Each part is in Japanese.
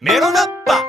メロナッパ。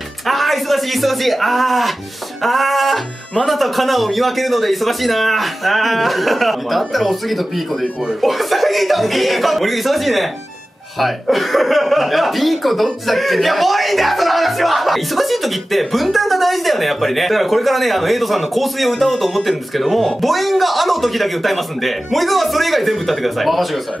あー忙しい忙しい。あーあーマナとカナを見分けるので忙しいな。あー。だったらおすぎとピーコで行こうよ。おさぎとピーコ。森君忙しいね。はい。い やピーコどっちだっけね。いやもういいんだよその話は。忙しい時って分担が大事だよねやっぱりね。だからこれからねあのエイトさんの香水を歌おうと思ってるんですけども母音が「あ」の時だけ歌いますんで森君はそれ以外全部歌ってください。任せてください。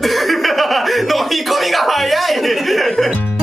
飲み込みが早い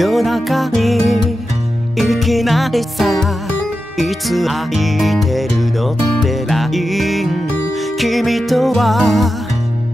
夜中にいきなりさいつ空いてるのって LINE 君とは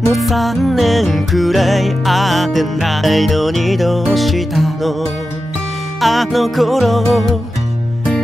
もう3年くらい会ってないのにどうしたの？あの頃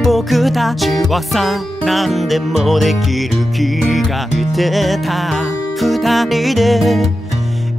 僕たちはさ何でもできる気がしてた。二人で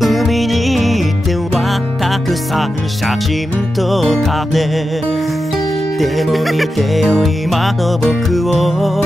海に行たくさん写真撮ったねでも見てよ今の僕を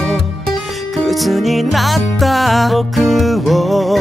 靴になった僕を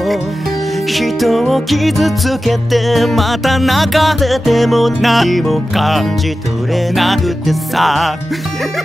人を傷つけてまた泣かせても何も感じ取れなくてさ。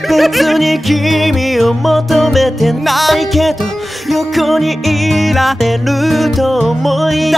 別に君を求めてないけど横にいられると思い出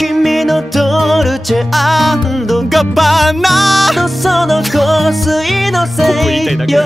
君のドルチェガバナ。のその香水のせいよ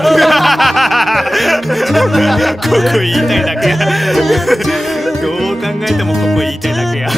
ここ言いたいだけ。やどう考えてもここ言いたいだけや。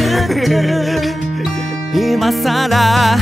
今さら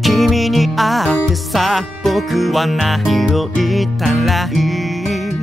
君に会ってさ僕は何を言ったらいい？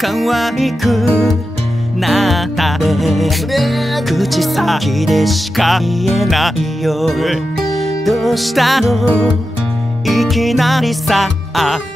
可愛くなった。ね口先でしか言えないよ。どうしたの？いきなりさ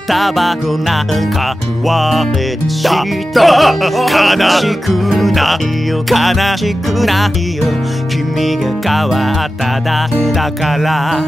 タバコなんか割れした。悲しくないよ。悲しくないよ。君が変わっただけだから。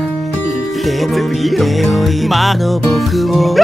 でも見てよ今の僕を。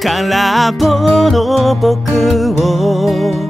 空っぽの僕を。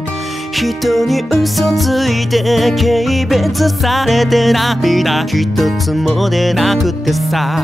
人に嘘ついて軽蔑されて涙。一つも出なくてさ。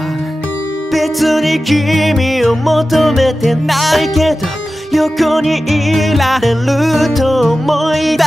別に君を求めてないけど横にいられると思い出。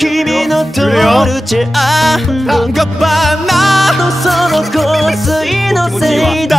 君のドルチェガバナのその香水のせいだ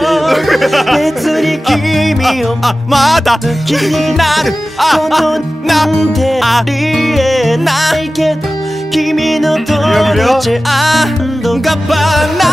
よ別に君をまだ好きになる。ことなんてありえないけど君のドルチェガバナ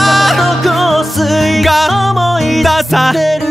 の香水が思い出される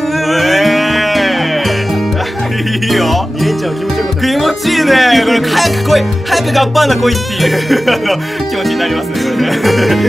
いいよ。2連チャン気持ちよかった気持ちいいね。これ早く来い早くガッバーナ来いっていう。気持ちになりますねこれね。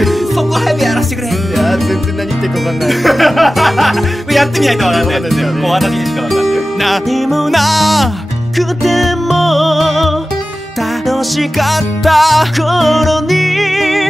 そこ早くやらせてくれ。い全然何言ってるか分かんない。やってみないと分かんないですよね。もう私にしか分かんない何もなくても楽しかった頃に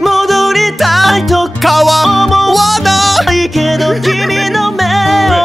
戻りたいとかは思わないけど君の目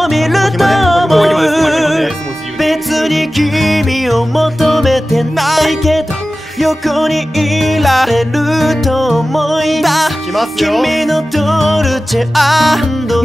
を見ると思う。別に君を求めてないけど横にいられると思い出来ますよ。君のドルチェ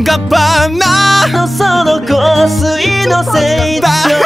ガバナのその香水のせいだよ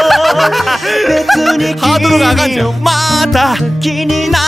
別に君をまた好きにな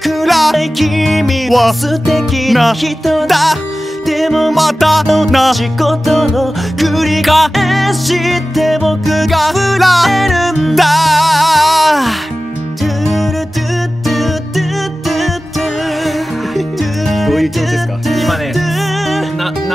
くらい君は素敵な人だ。でもまた同じことの繰り返して僕が振られるんだ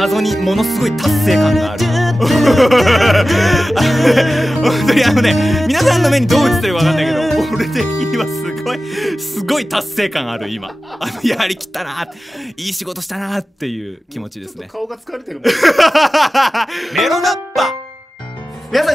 謎にものすごい達成感がある。本当にあのね皆さんの目にどう映ってるか分かんないけど俺的にはすごいすごい達成感ある今。あのやりきったないい仕事したなっていう気持ちですね。顔が疲れてるもん。メ ロ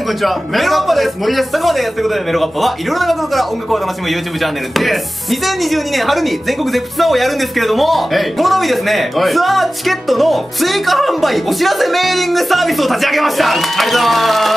こんにちは。メロガッパです。森です。佐久間です。ということでメロガッパはいろいろな角度から音楽を楽しむ YouTube チャンネルです。2022年春に全国ゼップツアーをやるんですけれどもはいこの度ですねはいツアーチケットの追加販売お知らせメーリングサービスを立ち上げました。ありがとうございます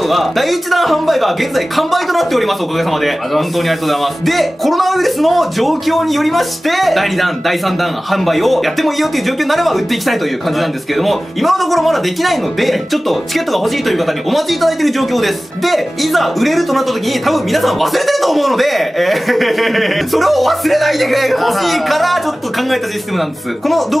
トが第1弾販売が現在完売となっておりますおかげさまで。本当にありがとうございます。でコロナウイルスの状況によりまして第2弾第3弾販売をやってもいいよっていう状況になれば売っていきたいという感じなんですけれども、今のところまだできないのでちょっとチケットが欲しいという方にお待ちいただいている状況です。でいざ売れるとなった時に多分皆さん忘れてると思うので、えー それを忘れないでほしいからちょっと考えたシステムなんです。この動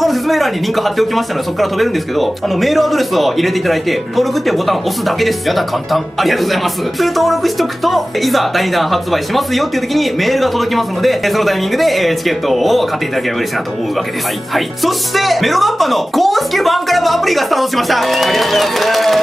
画の説明欄にリンク貼っておきましたのでそこから飛べるんですけどあのメールアドレスを入れていただいて登録っていうボタンを押すだけです。やだ簡単ありがとうございます。それ登録しとくと、いざ第2弾発売しますよっていう時にメールが届きますので、えそのタイミングで、えーチケットを買っていただければ嬉しいなと思うわけです。はい。そして、メロガッパの公式ファンクラブアプリがスタートしました。ありがとうござい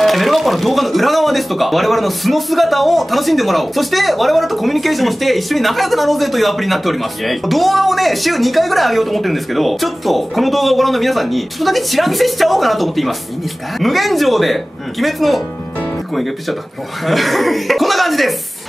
ます。メロガッパの動画の裏側ですとか、我々の素の姿を楽しんでもらおう。そして、我々とコミュニケーションをして一緒に仲良くなろうぜというアプリになっております。動画をね、週2回ぐらい上げようと思ってるんですけど、ちょっとこの動画をご覧の皆さんに、ちょっとだけチラ見せしちゃおうかなと思っています。いいんですか？無限上で、鬼滅の、ごめん、ゲップしちゃった。こんな感じです。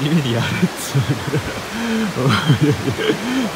真面目にやるっつう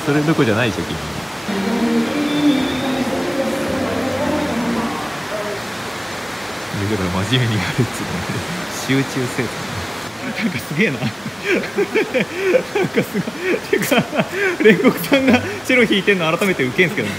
それどこじゃないでしょ君。だから真面目にやるっつうの集中せえなんかすげえな。なんかすごい。てか煉獄さんが白引いてんの改めてウケんすけどね。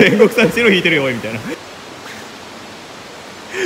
煉獄さん白引いてるよおいみたいな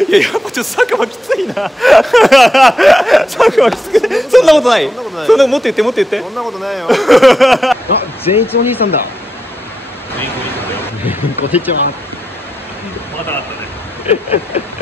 いややっぱちょっと佐久間きついな佐久間きつくないそんなことないそんなことないそんなもっと言ってもっと言ってそんなことないよ あ善一お兄さんだ善一お兄さんだよこんにちはまだあったね。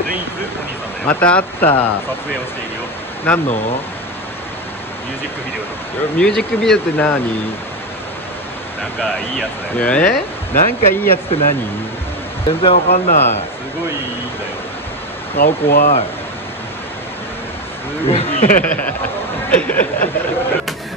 全員お兄さんだよ。また会った撮影をしているよ。何の？ミュージックビデオの。ミュージックビデオって何？なんかいいやつだよ。え？なんかいいやつって何？全然わかんないすごいいいんだよ。顔怖いすごくいい。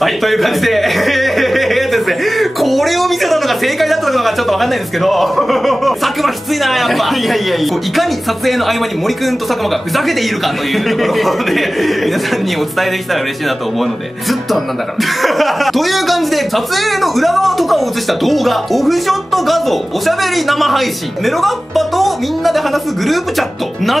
はい、という感じで、えーですね、これを見せたのが正解だったのかちょっとわかんないんですけど、佐久間きついな、やっぱ。いやいやいやいかに撮影の合間に森くんと佐久間がふざけているかというところをね、皆さんにお伝えできたら嬉しいなと思うので。ずっとあんなんだからという感じで、撮影の裏側とかを映した動画、オフショット画像、おしゃべり生配信、メロガッパとみんなで話すグループチャット、な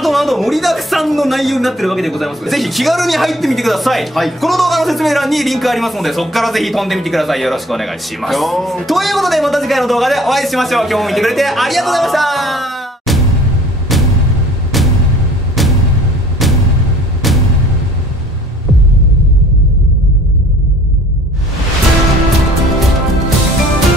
どなど盛りだくさんの内容になってるわけでございます。ぜひ気軽に入ってみてください。はいこの動画の説明欄にリンクありますので、そこからぜひ飛んでみてください。よろしくお願いします。ということで、また次回の動画でお会いしましょう。今日も見てくれてありがとうございました